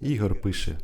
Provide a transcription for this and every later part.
Ігор пише: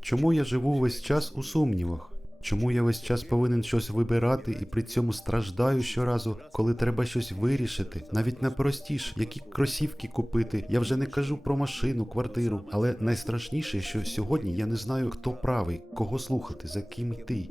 Чому я живу весь час у сумнівах? Чому я весь час повинен щось вибирати і при цьому страждаю щоразу, коли треба щось вирішити, навіть найпростіше, які кросівки купити. Я вже не кажу про машину, квартиру, але найстрашніше, що сьогодні я не знаю, хто правий, кого слухати, за ким йти.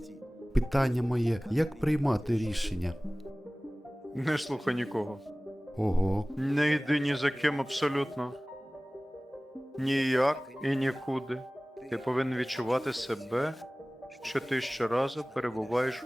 Питання моє, як приймати рішення? Не слухай нікого. Ого, Не йди ні за ким абсолютно. Ніяк і нікуди. Ти повинен відчувати себе, що ти щоразу перебуваєш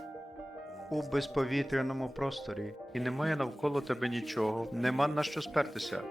у безповітряному просторі, і немає навколо тебе нічого, нема на що спертися.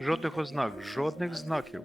Жодних ознак, жодних знаків.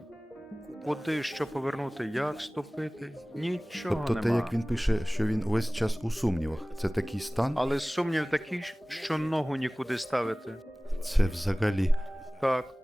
Куди що повернути, як ступити? Нічого тобто те, як він пише, що він увесь час у сумнівах, це такий стан? Але сумнів такий, що ногу нікуди ставити. Це взагалі. Так.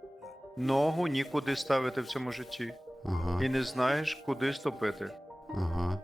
Ногу нікуди ставити в цьому житті. Ага, І не знаєш, куди ступити. ага.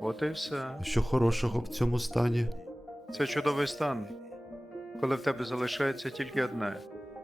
От і все. Що хорошого в цьому стані? Це чудовий стан, коли в тебе залишається тільки одне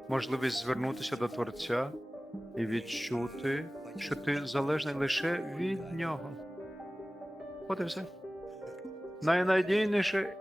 можливість звернутися до Творця і відчути, що ти залежний лише від нього. От і все. Найнадійніше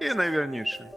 і найвірніше.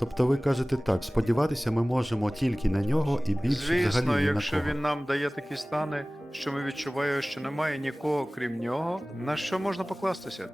Тобто ви кажете так, сподіватися ми можемо тільки на нього і більше Звісно, взагалі ні якщо на кого. він нам дає такі стани, що ми відчуваємо, що немає нікого крім нього, на що можна покластися?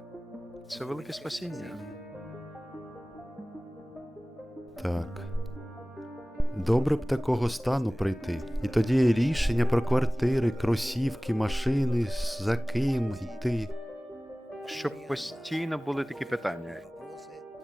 Це велике спасіння. Так. Добре б такого стану прийти. І тоді рішення про квартири, кросівки, машини, за ким йти. Щоб постійно були такі питання,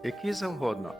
які завгодно.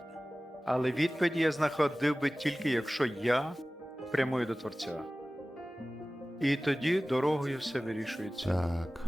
Але відповіді я знаходив би тільки якщо я прямую до Творця. І тоді дорогою все вирішується. Так.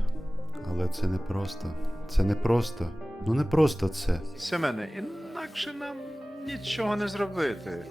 Але це не просто. Це не просто. Ну не просто це. Семене, інакше нам нічого не зробити.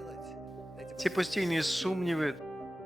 Ці постійні сумніви,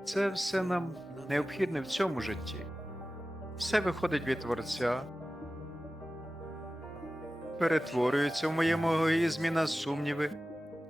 це все нам необхідне в цьому житті. Все виходить від Творця, перетворюється в моєму егоїзмі на сумніви,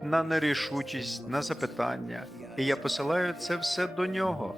на нерішучість, на запитання. І я посилаю це все до нього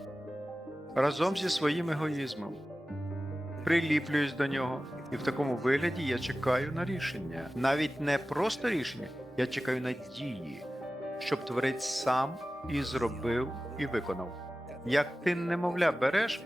разом зі своїм егоїзмом. Приліплююсь до нього, і в такому вигляді я чекаю на рішення. Навіть не просто рішення, я чекаю на дії, щоб творець сам і зробив, і виконав. Як ти немовля береш,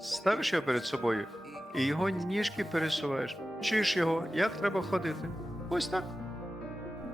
ставиш його перед собою, і його ніжки пересуваєш, вчиш його, як треба ходити. Ось так.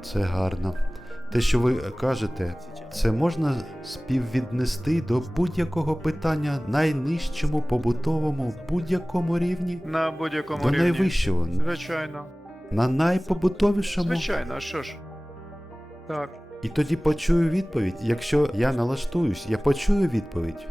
Це гарно. Те, що ви кажете, це можна співвіднести до будь-якого питання найнижчому побутовому будь-якому рівні, На будь-якому до рівні. найвищого, Звичайно. на найпобутовішому. Звичайно, а що ж? Так. І тоді почую відповідь. Якщо я налаштуюсь, я почую відповідь.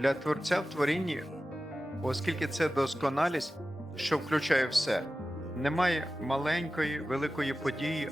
Для творця в творінні, оскільки це досконалість, що включає все, немає маленької, великої події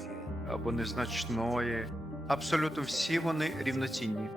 або незначної. Абсолютно всі вони рівноцінні.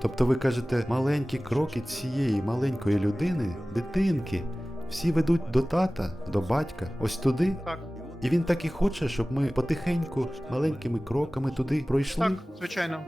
Тобто ви кажете, маленькі кроки цієї маленької людини, дитинки, всі ведуть до тата, до батька, ось туди. Так, І він так і хоче, щоб ми потихеньку, маленькими кроками туди пройшли. так, звичайно.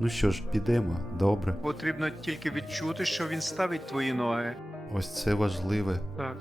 Ну що ж, підемо, добре. Потрібно тільки відчути, що він ставить твої ноги. Ось це важливе. Так.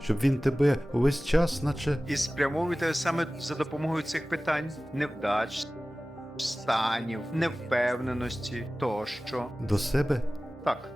Щоб він тебе увесь час, наче. І спрямовуйте саме за допомогою цих питань невдач, станів, невпевненості тощо. До себе? Так.